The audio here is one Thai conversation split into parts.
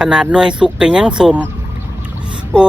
ขนาดหน่วยสุกก็ยังสมโอ้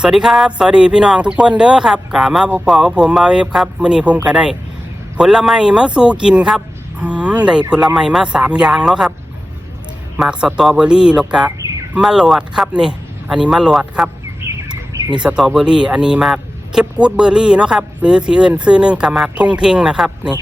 สวัสดีครับ สวัสดีพี่น้องทุกคนเด้อครับกามาพอๆกับผมบาวเอฟครับมื้อนี้ผมก็ได้ ผลไม้มาสู้กินครับอืมได้ผลไม้มาสามอย่างเนาะครับหมากสตรอเบอรี่แล้วก็มะหลอดครับนี่อันนี้มะหลอดครับนี่สตรอเบอรี่ อันนี้มากเคปกูดเบอร์รี่เนาะครับ หรือสีอื่นซื้อหนึงกับหมากทงเทงนะครับนี่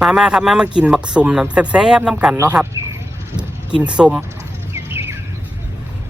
มามาครับมามากินบักสมน้ำแซ่บๆน้ำกันเนาะครับ กินสม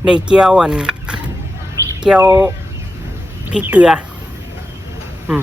ได้เกี๊ยวอัน เกี๊ยวพริกเกลืออืม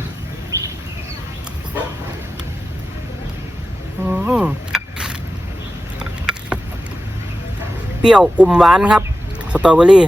อืมเปรี้ยวอมหวานครับ สตรอเบอรี่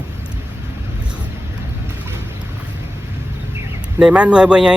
ได้แม่หนวยบ่ให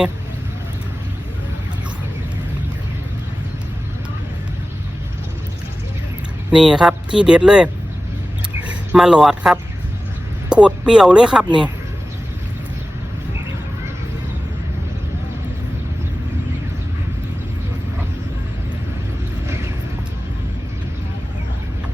นี่ครับที่เด็ดเลย มาหลอดครับโคตรเปรี้ยวเลยครับนี่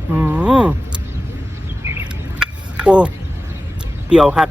อืมโอ้เปรี้ยวครับ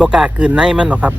บกากืนในมันหรอกครับ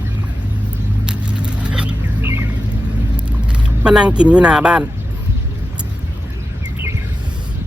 มานั่งกินอยู่หนาบ้าน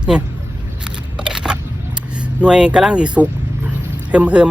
เนี่ย หน่วยกำลังสิสุกเพิ่มเพิ่ม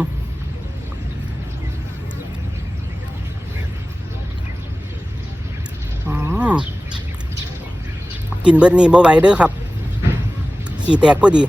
อืมกินเบิดนี่บ่ไหวเด้อครับ ขี่แตกพอดี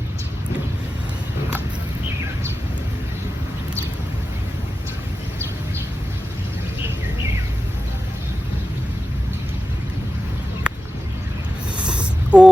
โอ้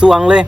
สวงเลย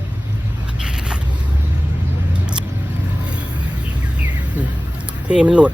เที่มันหลุด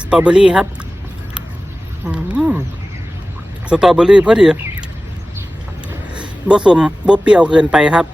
สตรอเบอรี่ครับสตรอเบอรี่พอดีบ่สมบ่เปรี้ยวเกินไปครับ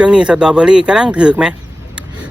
ช่วงนี้สตรอเบอรี่กำลังถือกไหม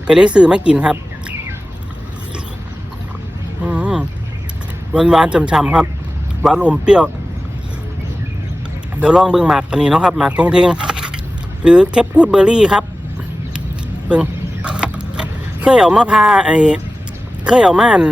ก็เลยซื้อมากินครับอืมหวานหวานๆช่ำๆครับ หวานอมเปรี้ยว เดี๋ยวลองเบิ่งหมากอันนี้นะครับหมากทงเทงหรือแคปกูดเบอร์รี่ครับเบิ่งเคยเอามาพาไอ้เคยเอามาอัน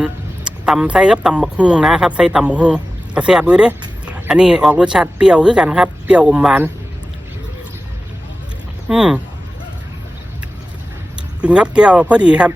ตำใส่กับตำบักฮุงนะครับ ใส่ตำบักฮุงกระแซบด้วยเด้อันนี้ออกรสชาติเปรี้ยวคือกันครับ เปรี้ยวอมหวาน อืม กินกับแก้วพอดีครับ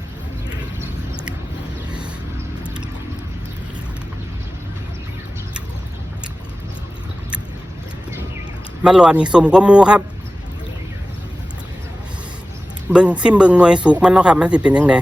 มาหลอดนี่สมกว่ามูครับ เบิงซิมเบิงหน่วยสุกมันเนาะครับ มันสิเป็นยังไง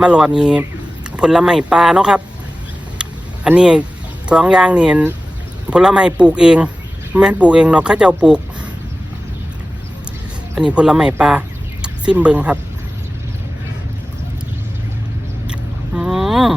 มาหลอดนี่ผลไม้ปลาเนาะครับ อันนี้สองอย่างนี่ผลไม้ปลูกเองแม่นปลูกเองเนาะข้าเจ้าปลูก อันนี้ผลไม้ปลาซิมเบิงครับอืม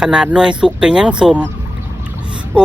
ขนาดหน่วยสุกก็ยังสมโอ้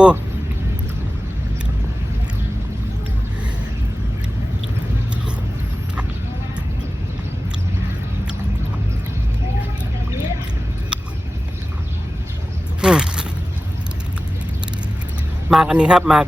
มากอันนี้ครับมาก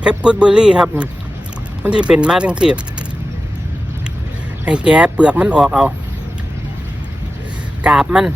เคปกูดเบอร์รี่ครับ มันจะเป็นมากจังสิให้แกเปลือกมันออกเอากาบมัน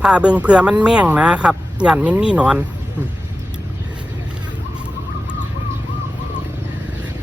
พาเบิงเพื่อมันแม่งนะครับ ยันมันมีหนอนอืม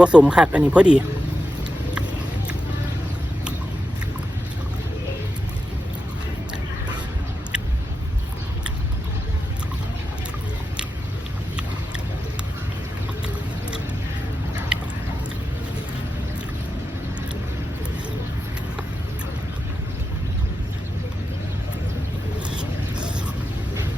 บ่สมคักอันนี้พอดี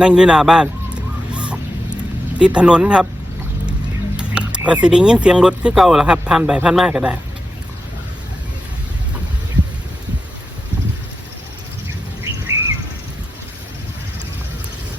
นั่งอยู่หน้าบ้าน ติดถนนครับก็สิได้ยินเสียงรถคือเก่าแหละครับผ่านไปผ่านมากก็ได้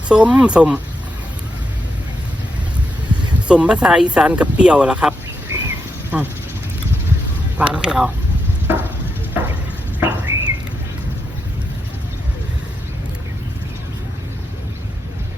สมสมสมภาษาอีสานกับเปรี้ยวล่ะครับอืมให้เอา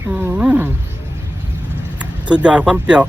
อืม สุดยอดความเปรี้ยว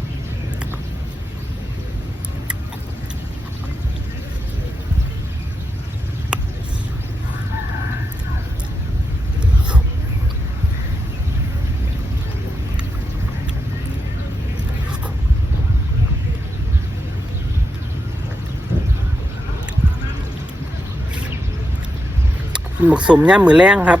หมกสมย่ามมือแรงครับ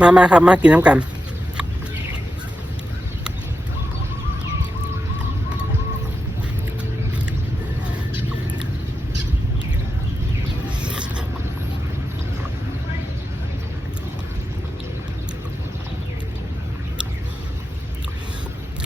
มามาครับ มากินน้ำกัน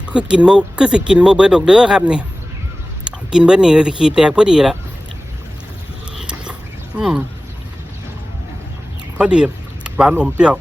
คือกินโมคือสิกินโมเบิร์ดดอกเด้อครับนี่ กินเบิร์ดนี่ก็สิขี้แตกพอดีละอืมพอดีหวานอมเปรี้ยว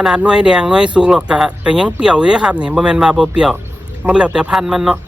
ขนาดหน่วยแดงหน่วยสุกหรอกกะแต่ยังเปรี้ยวอยู่เด้ครับนี่บ่แม่นมาบ่เปรี้ยว มันแล้วแต่พันธุ์มันเนาะ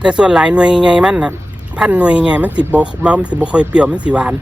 แต่ส่วนหลายหน่วยไงมันน่ะพันหน่วยไงมันสิบ่มันสิบ่ค่อยเปรี้ยวมันสิหวาน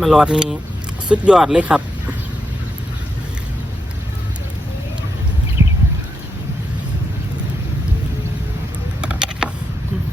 มาลอดนี้สุดยอดเลยครับ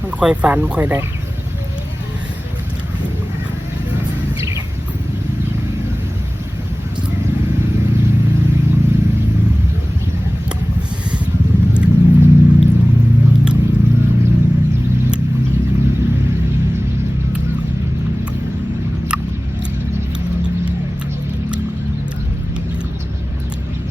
มันค่อยฟันค่อยได้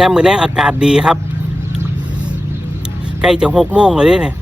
แนมมือแรงอากาศดีครับ ใกล้จะหกโมงเลยเด้เนี่ย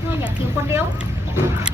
เมื่ออยากกินคนเดียว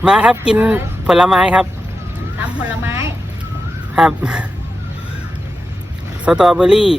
มาครับกินผลไม้ครับตำผลไม้ ครับ สตรอเบอรี่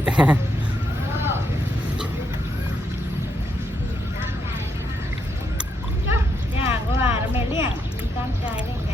อยากว่าแล้วแม่เลี้ยงมีการจ่ายเลี้ยงไง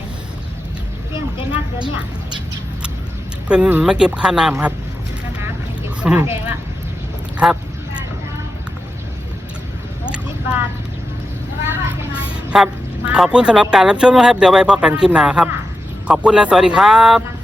เลี้ยงจะนักเดือนเนี่ยเพิ่นมาเก็บค่าน้ำครับ ขนาดอันนี้เก็บข้าวแดงละครับ หกสิบบาท ครับ ขอบคุณสำหรับการรับชมนะครับ เดี๋ยวไปพบกันคลิปหน้าครับ ขอบคุณและสวัสดีครับ